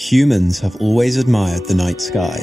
Humans have always admired the night sky.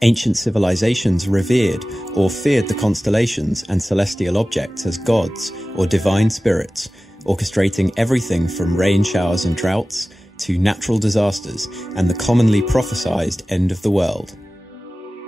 Ancient civilizations revered or feared the constellations and celestial objects as gods or divine spirits, orchestrating everything from rain showers and droughts to natural disasters and the commonly prophesied end of the world.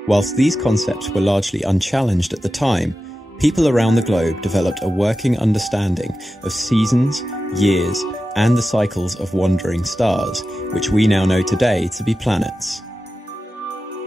Whilst these concepts were largely unchallenged at the time, people around the globe developed a working understanding of seasons, years, and the cycles of wandering stars, which we now know today to be planets.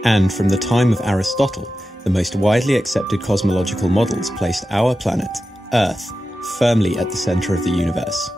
And from the time of Aristotle, the most widely accepted cosmological models placed our planet, Earth, firmly at the centre of the universe.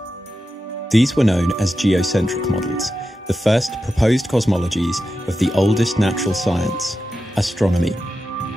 These were known as geocentric models, the first proposed cosmologies of the oldest natural science, astronomy.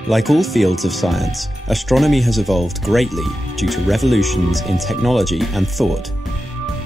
Like all fields of science, astronomy has evolved greatly due to revolutions in technology and thought.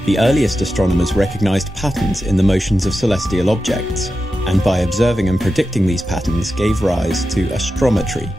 The earliest astronomers recognized patterns in the motions of celestial objects, and by observing and predicting these patterns gave rise to astrometry.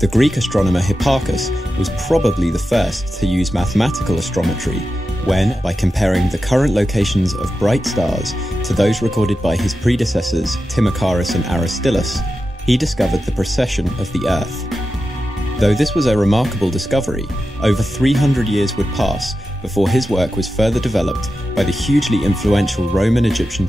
The Greek astronomer Hipparchus was probably the first to use mathematical astrometry when, by comparing the current locations of bright stars to those recorded by his predecessors Timocharis and Aristillus, he discovered the precession of the Earth. Though this was a remarkable discovery, over 300 years would pass before his work was further developed by the hugely influential Roman Egyptian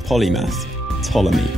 polymath, Ptolemy.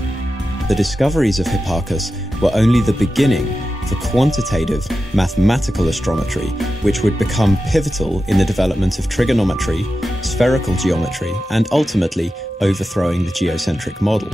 The discoveries of Hipparchus were only the beginning for quantitative mathematical astrometry, which would become pivotal in the development of trigonometry, spherical geometry, and ultimately overthrowing the geocentric model.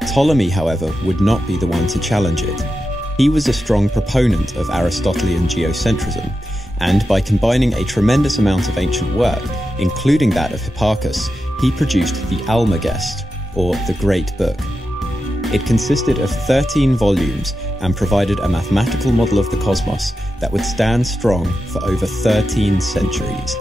Ptolemy, however, would not be the one to challenge it. He was a strong proponent of Aristotelian geocentrism, and by combining a tremendous amount of ancient work, including that of Hipparchus, he produced the Almagest, or the Great Book. It consisted of 13 volumes and provided a mathematical model of the cosmos that would stand strong for over 13 centuries.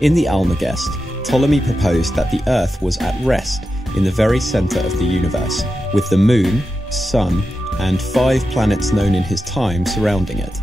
In the Almagest, Ptolemy proposed that the Earth was at rest in the very centre of the universe, with the Moon, Sun, and five planets known in his time surrounding it.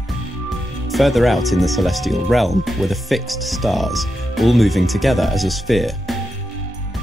Further out in the celestial realm were the fixed stars, all moving together as a sphere.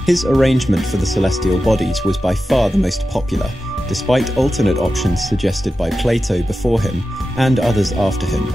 His arrangement for the celestial bodies was by far the most popular, despite alternate options suggested by Plato before him and others after him.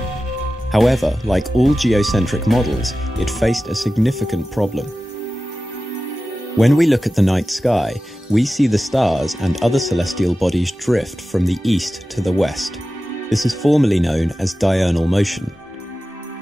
However, like all geocentric models, it faced a significant problem. When we look at the night sky, we see the stars and other celestial bodies drift from the east to the west. This is formally known as diurnal motion.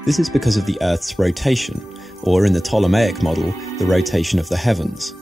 This is because of the Earth's rotation, or in the Ptolemaic model, the rotation of the heavens.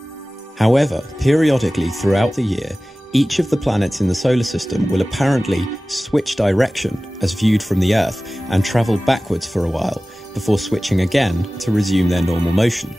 However, periodically throughout the year, each of the planets in the solar system will apparently switch direction as viewed from the Earth and travel backwards for a while before switching again to resume their normal motion.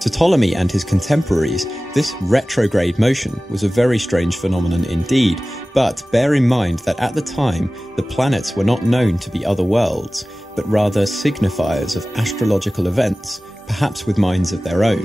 To Ptolemy and his contemporaries, this retrograde motion was a very strange phenomenon indeed, but bear in mind that at the time, the planets were not known to be other worlds, but rather signifiers of astrological events, perhaps with minds of their own.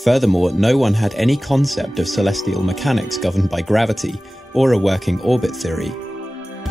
Furthermore, no one had any concept of celestial mechanics governed by gravity or a working orbit theory.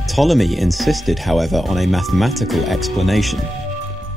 Ptolemy insisted, however, on a mathematical explanation.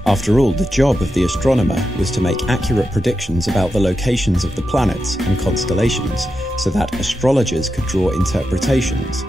After all, the job of the astronomer was to make accurate predictions about the locations of the planets and constellations so that astrologers could draw interpretations.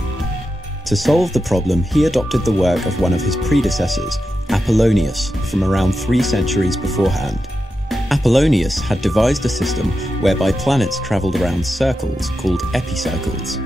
To solve the problem, he adopted the work of one of his predecessors, Apollonius, from around three centuries beforehand. Apollonius had devised a system whereby planets travelled around circles called epicycles.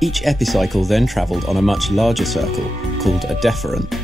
Each epicycle then travelled on a much larger circle called a deferent.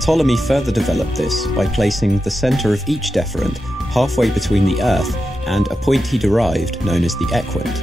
Ptolemy further developed this by placing the centre of each deferent halfway between the Earth and a point he derived known as the equant.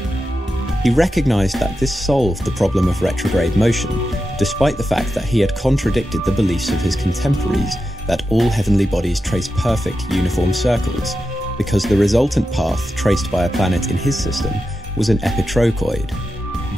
He recognised that this solved the problem of retrograde motion, despite the fact that he had contradicted the beliefs of his contemporaries that all heavenly bodies trace perfect uniform circles, because the resultant path traced by a planet in his system was an epitrochoid.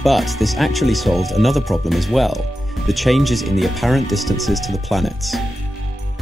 But this actually solved another problem as well the changes in the apparent distances to the planets.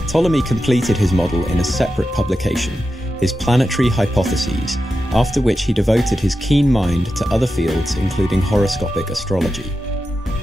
Ptolemy completed his model in a separate publication, his Planetary Hypotheses, after which he devoted his keen mind to other fields, including horoscopic astrology.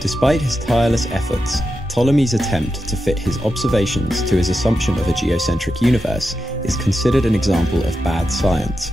Despite his tireless efforts, Ptolemy's attempt to fit his observations to his assumption of a geocentric universe is considered an example of bad science,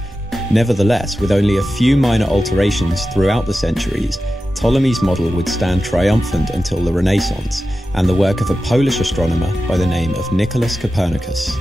Nevertheless, with only a few minor alterations throughout the centuries, Ptolemy's model would stand triumphant until the Renaissance and the work of a Polish astronomer by the name of Nicholas Copernicus.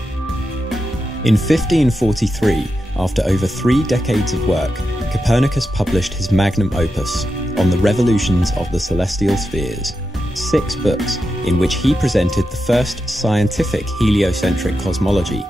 In 1543, after over three decades of work, Copernicus published his magnum opus on the revolutions of the celestial spheres, six books in which he presented the first scientific heliocentric cosmology,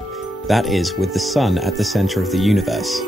that is, with the Sun at the centre of the universe.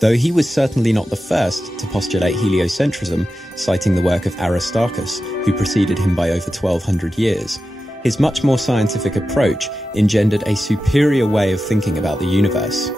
Though he was certainly not the first to postulate heliocentrism, citing the work of Aristarchus, who preceded him by over 1200 years, his much more scientific approach engendered a superior way of thinking about the universe.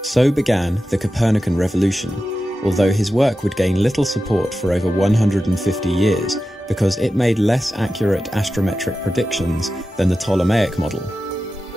So began the Copernican revolution, although his work would gain little support for over 150 years because it made less accurate astrometric predictions than the Ptolemaic model.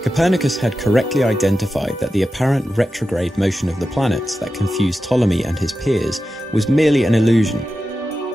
Copernicus had correctly identified that the apparent retrograde motion of the planets that confused Ptolemy and his peers was merely an illusion.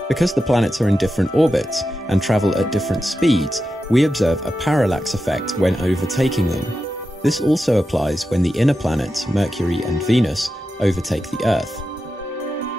Because the planets are in different orbits and travel at different speeds, we observe a parallax effect when overtaking them. This also applies when the inner planets, Mercury and Venus, overtake the Earth.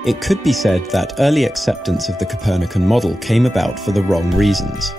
It could be said that early acceptance of the Copernican model came about for the wrong reasons.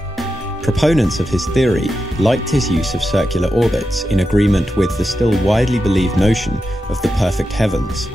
Proponents of his theory liked his use of circular orbits in agreement with the still widely believed notion of the perfect heavens.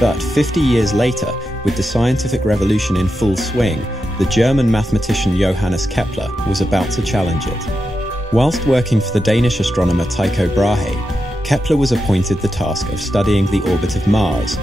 But 50 years later, with the scientific revolution in full swing, the German mathematician Johannes Kepler was about to challenge it. Whilst working for the Danish astronomer Tycho Brahe, Kepler was appointed the task of studying the orbit of Mars,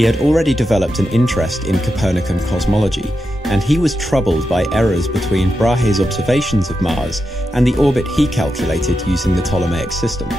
he had already developed an interest in Copernican cosmology, and he was troubled by errors between Brahe's observations of Mars and the orbit he calculated using the Ptolemaic system.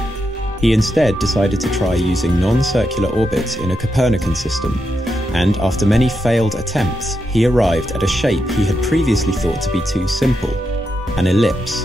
He instead decided to try using non-circular orbits in a Copernican system, and after many failed attempts, he arrived at a shape he had previously thought to be too simple, an ellipse.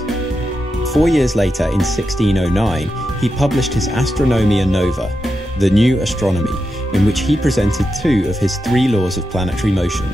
Four years later, in 1609, he published his Astronomia Nova, the New Astronomy, in which he presented two of his three laws of planetary motion,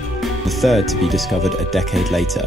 the third to be discovered a decade later.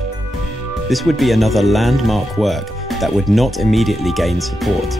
This would be another landmark work that would not immediately gain support.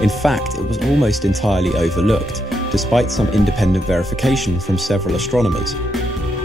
In fact, it was almost entirely overlooked, despite some independent verification from several astronomers.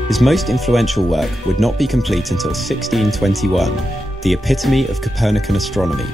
His most influential work would not be complete until 1621, the epitome of Copernican astronomy.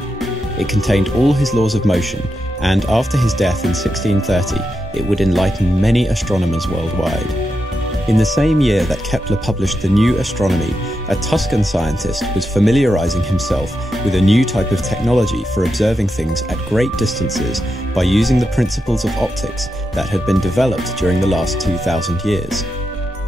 It contained all his laws of motion, and after his death in 1630, it would enlighten many astronomers worldwide. In the same year that Kepler published The New Astronomy, a Tuscan scientist was familiarizing himself with a new type of technology for observing things at great distances by using the principles of optics that had been developed during the last 2,000 years.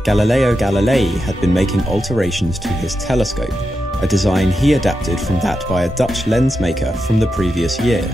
Galileo Galilei had been making alterations to his telescope, a design he adapted from that by a Dutch lens maker from the previous year.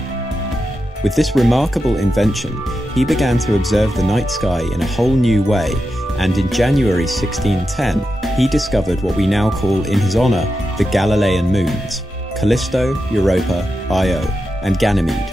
With this remarkable invention, he began to observe the night sky in a whole new way, and in January 1610, he discovered what we now call in his honour the Galilean moons Callisto, Europa, Io, and Ganymede.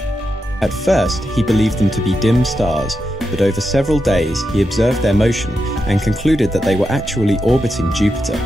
At first, he believed them to be dim stars, but over several days he observed their motion and concluded that they were actually orbiting Jupiter.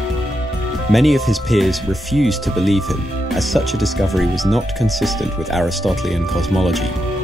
Many of his peers refused to believe him, as such a discovery was not consistent with Aristotelian cosmology.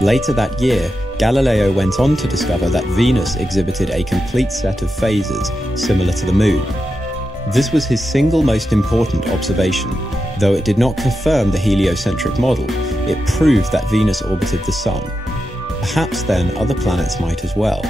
Later that year, Galileo went on to discover that Venus exhibited a complete set of phases similar to the Moon. This was his single most important observation. Though it did not confirm the heliocentric model, it proved that Venus orbited the Sun. Perhaps then other planets might as well.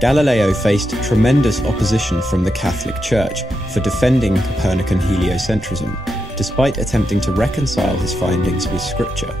Galileo faced tremendous opposition from the Catholic Church for defending Copernican heliocentrism, despite attempting to reconcile his findings with Scripture.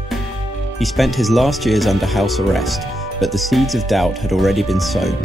He spent his last years under house arrest, but the seeds of doubt had already been sown.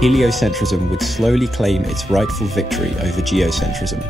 Heliocentrism would slowly claim its rightful victory over geocentrism.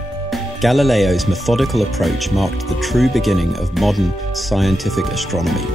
Galileo's methodical approach marked the true beginning of modern scientific astronomy.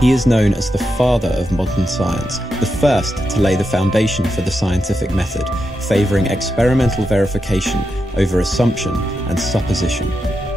He is known as the father of modern science, the first to lay the foundation for the scientific method, favouring experimental verification over assumption and supposition.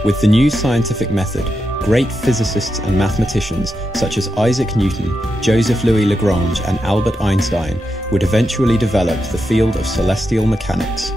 With the new scientific method, great physicists and mathematicians such as Isaac Newton, Joseph Louis Lagrange, and Albert Einstein would eventually develop the field of celestial mechanics,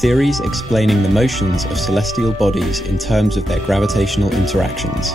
theories explaining the motions of celestial bodies in terms of their gravitational interactions.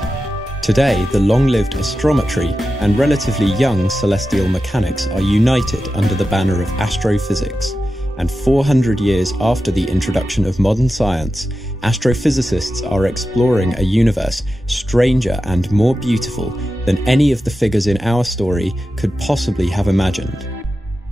Today, the long lived astrometry and relatively young celestial mechanics are united under the banner of astrophysics. And 400 years after the introduction of modern science, astrophysicists are exploring a universe stranger and more beautiful than any of the figures in our story could possibly have imagined.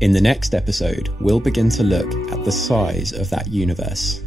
In the next episode, we'll begin to look at the size of that universe.